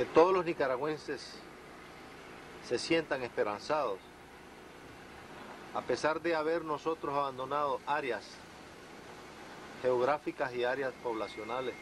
que todos los nicaragüenses se sientan esperanzados, a pesar de haber nosotros abandonado áreas geográficas y áreas poblacionales,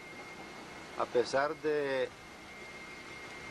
a pesar de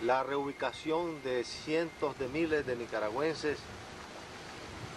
la reubicación de cientos de miles de nicaragüenses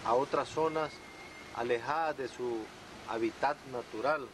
a otras zonas alejadas de su hábitat natural.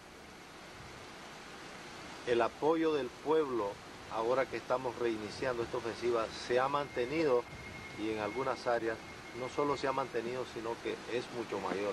El apoyo del pueblo, ahora que estamos reiniciando esta ofensiva, se ha mantenido y en algunas áreas no solo se ha mantenido, sino que es mucho mayor.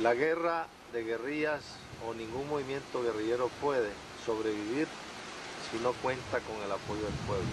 La guerra de guerrillas o ningún movimiento guerrillero puede sobrevivir si no cuenta con el apoyo del pueblo.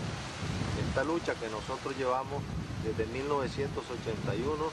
Esta lucha que nosotros llevamos desde 1981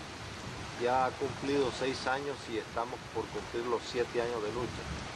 ya ha cumplido seis años y estamos por cumplir los siete años de lucha.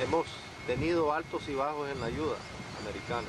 Hemos tenido altos y bajos en la ayuda americana.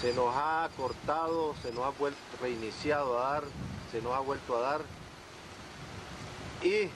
Se nos ha cortado, se nos ha vuelto, reiniciado a dar, se nos ha vuelto a dar y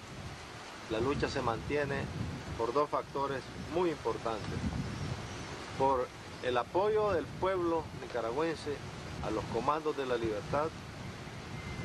la lucha se mantiene por dos factores muy importantes. Por el apoyo del pueblo nicaragüense a los comandos de la libertad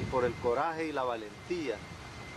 y por el coraje y la valentía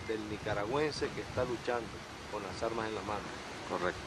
del nicaragüense que está luchando con las armas en la mano. Correcto.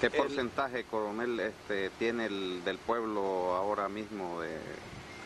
¿Qué porcentaje, coronel, este, tiene el del pueblo ahora mismo de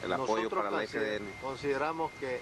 el apoyo para la SDN? Consideramos que eh,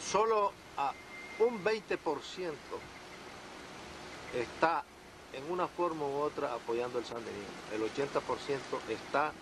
solo a un 20% está en una forma u otra apoyando el sandinismo. El 80% está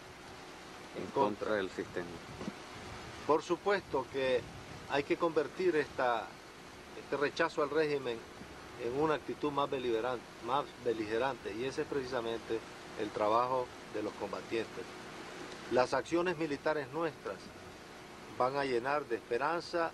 en contra del sistema. Por supuesto que hay que convertir esta, este rechazo al régimen en una actitud más beligerante, más beligerante y ese es precisamente el trabajo de los combatientes. Las acciones militares nuestras van a llenar de esperanza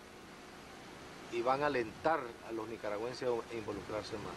y van a alentar a los nicaragüenses a involucrarse más.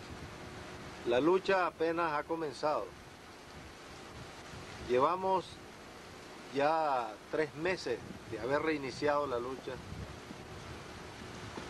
La lucha apenas ha comenzado. Llevamos ya tres meses de haber reiniciado la lucha.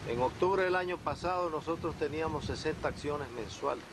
En octubre del año pasado nosotros teníamos 60 acciones mensuales.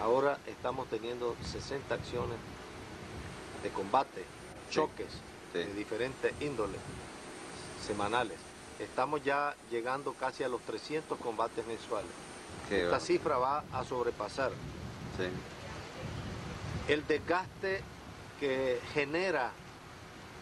Ahora estamos teniendo 60 acciones de combate, choques de diferentes índoles, semanales. Estamos ya llegando casi a los 300 combates mensuales. Esta cifra va a sobrepasar. El desgaste que genera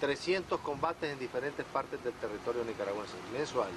300 combates en diferentes partes del territorio nicaragüense mensuales.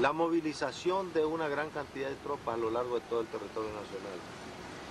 La movilización de una gran cantidad de tropas a lo largo de todo el territorio nacional.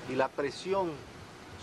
Y la presión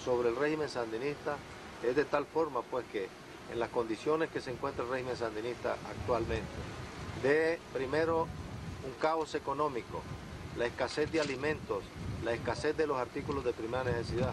sobre el régimen sandinista es de tal forma pues que en las condiciones que se encuentra el régimen sandinista actualmente, de primero un caos económico, la escasez de alimentos, la escasez de los artículos de primera necesidad,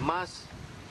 más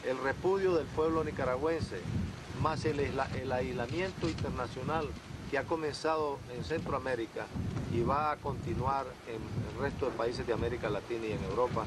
el repudio del pueblo nicaragüense, más el, aislamiento internacional que ha comenzado en Centroamérica y va a continuar en el resto de países de América Latina y en Europa,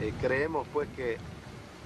eh, creemos pues que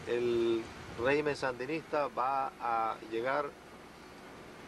el régimen sandinista va a llegar,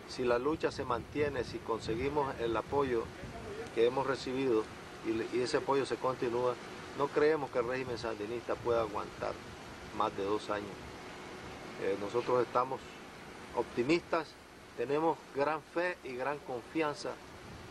si la lucha se mantiene, si conseguimos el apoyo que hemos recibido y, y ese apoyo se continúa, no creemos que el régimen sandinista pueda aguantar más de dos años. Eh, nosotros estamos optimistas, tenemos gran fe y gran confianza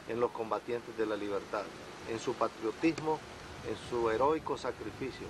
en los combatientes de la libertad, en su patriotismo, en su heroico sacrificio.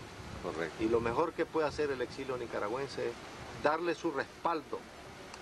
Y lo mejor que puede hacer el exilio nicaragüense es darle su respaldo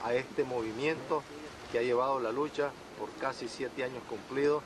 a este movimiento que ha llevado la lucha por casi siete años cumplidos,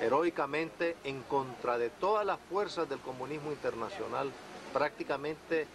heroicamente en contra de todas las fuerzas del comunismo internacional, prácticamente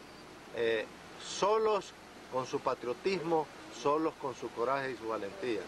eh, solos con su patriotismo, solos con su coraje y su valentía.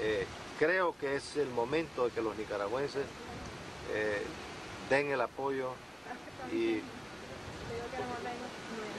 Eh, creo que es el momento de que los nicaragüenses eh, den el apoyo y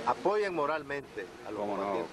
apoyen moralmente a los combatientes.